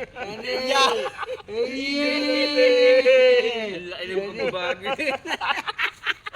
Ang laki ng pagbabago.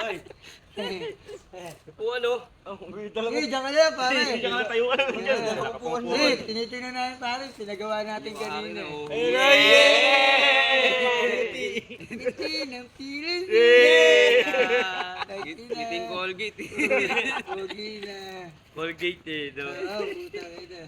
Ay. O ano? Sige, diyan ka na, pare. Diyan ka na, tayo ka na. Diyan. Sige, tinitingnan natin, pare. Pinagawa natin kanina. Ngiti ng piling. Giting Colgate. Pogi na. Colgate eh. Oo, puta ina.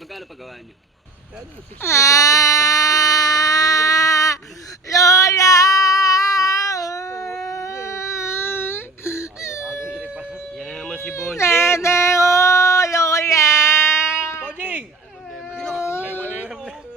Magkano paggawa niyo? 60 Ah, Lola! Yan na naman si Bonjing. Nene ko, Lola! Sino,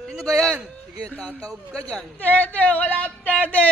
sino ba yan? Sige, tataob ka dyan. Dede, wala akong dede!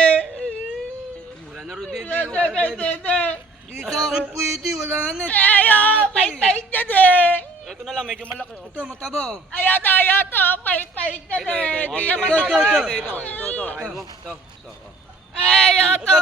Wala na. Dede, dede, dede! Di sa akin pwede, wala na. Ayo, pait-pait na de! Ito na lang, medyo malaki. oh. Ito, mataba. oh. Ayaw to, ayaw to, pait-pait na de! Di naman Ito, ito, ito. to. Ito, ito, ito. Ayaw mo. Ito, ito. oh. Ayaw to!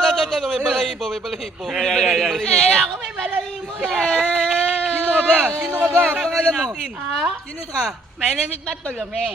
may balahibo, may balahibo. Yan, yan, yan, yan. Ayaw ko may balahibo eh! Sino ka ba? Sino ka ba? Pangalan mo? Ha? Sino ka? My name is Bartolome.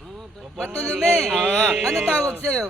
Ah, ba't- Bartolome. Ah. Ano tawag sa'yo?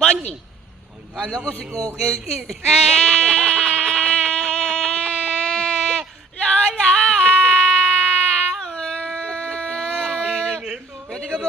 Bonji. Kala ko si Kokeki. Lola!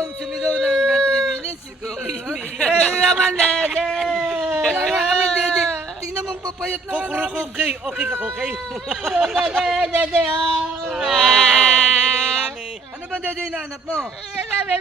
Ka bang sumigaw ng ng 3 minutes? Eh, naman, dede! Wala nga kami, dede. Tingnan mo, papayat na nga namin. Okay, okay ka, okay. Dede, dede, ah! Ano ba dede hinahanap mo? Eh, Sabi!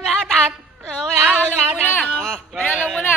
Wala Ah, akong alam ko na. batat. Ay, alam mo na.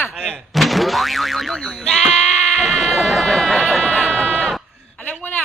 Alam ko na.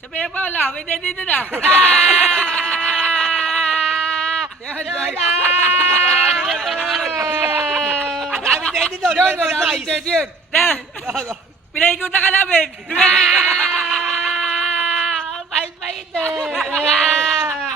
Sabihin pa wala. May dede na. Yan, Lola! Ang dami dede doon. Doon, ang dami dede yun. Na. Ka namin. Pait-pait eh!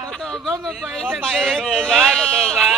Totoo ba, mabait ang Mabait. dede? ba? Totoo ba?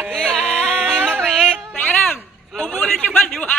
Hindi mapait. Teka lang. Umulit ka ba, di ba?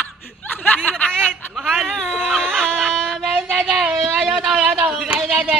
Hindi mapait. Mahal. Ah, May dede! Ayaw to, ayaw to! Galit na,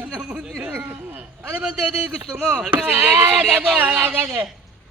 ina mo yun. Ano bang dede gusto mo? Mahal kasi yung dede, wala Paula.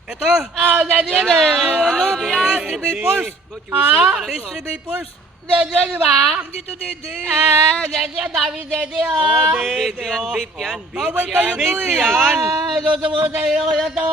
Ito. Ah, dede, dede! Ano? Pastry vapors? Go, choosy Ah? Pastry vapors? Dede, di ba? Hindi to dede. Ah, dede, ang dami dede, Oh, ah! Dede yan, vape yan. Vape Bawal kayo to Vape eh. yan. Ah, susubukan sa'yo ko na to!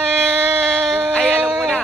eh. Ay, alam ko na.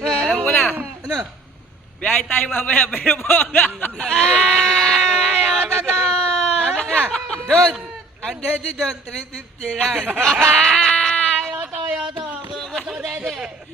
Alam ko na. Ano? Biyahe tayo mamaya, Bea Paula. Ay, ayaw to to! Ano ka? Doon. Ang dede doon, 350 lang.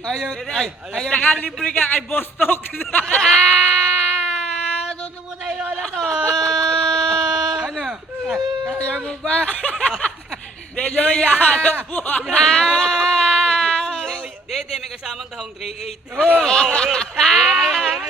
Ayaw, ay, ayaw. Saka libre ka kay Bostok. Ah, susubukan sa'yo ko na to! Ano? Ah, Ayaw mo ba? Po. Ah! Dede, may kasamang tahong 3.8. Oh! Ah!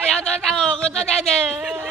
Ayaw to tao, gusto dede.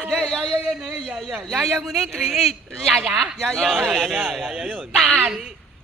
Hindi, yaya yan eh, yaya. Yaya mo na yung 3.8. Yaya? Yaya yeah, yun. Tan!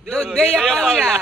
Doon, Bea Paula.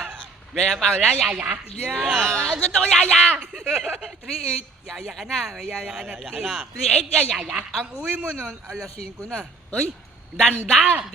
Bea Paula, yaya? Yeah. Ah, gusto ko yaya! 3.8, yaya ka na. May yaya ka na. Yaya ka na. 3-8 ya yaya. Ang uwi mo nun, alas 5 na. Uy, danda!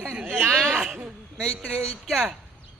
May 3.8 ka.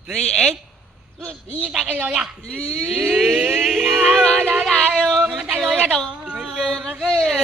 3-8? Hindi ka kay Lola. Wala na yung mga Lola to. May pera ka eh.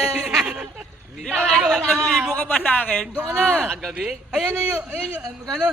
Di ba may tatlong libo ka ba sa akin? Doon ka na. Kagabi? Ayan na yun. Ayan yun. Magkano?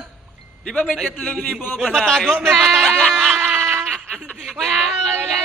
Di ba may tatlong libo ka ba May sa akin? patago, may patago. Wala, wala, Lola.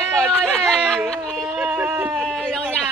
Lola.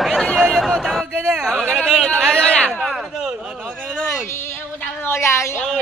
Ayan na yaya mo. Tawag ka na. Tawag ka na doon. Ah, Lola. Tawag ka na. Oh, tawag ka na doon. Ay, utang Lola. Oh,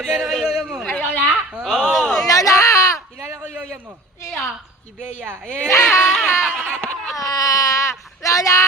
pera kay yaya mo. Ay, Lola. Oo. Lola! Kilala ko yaya mo. Sino? Si Bea. Ayan. Ah! Lola!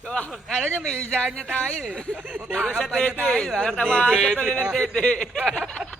Kala niya may isahan niya tayo eh. Puro sa dede. tayo ah. Natawa sa tuloy ng dede.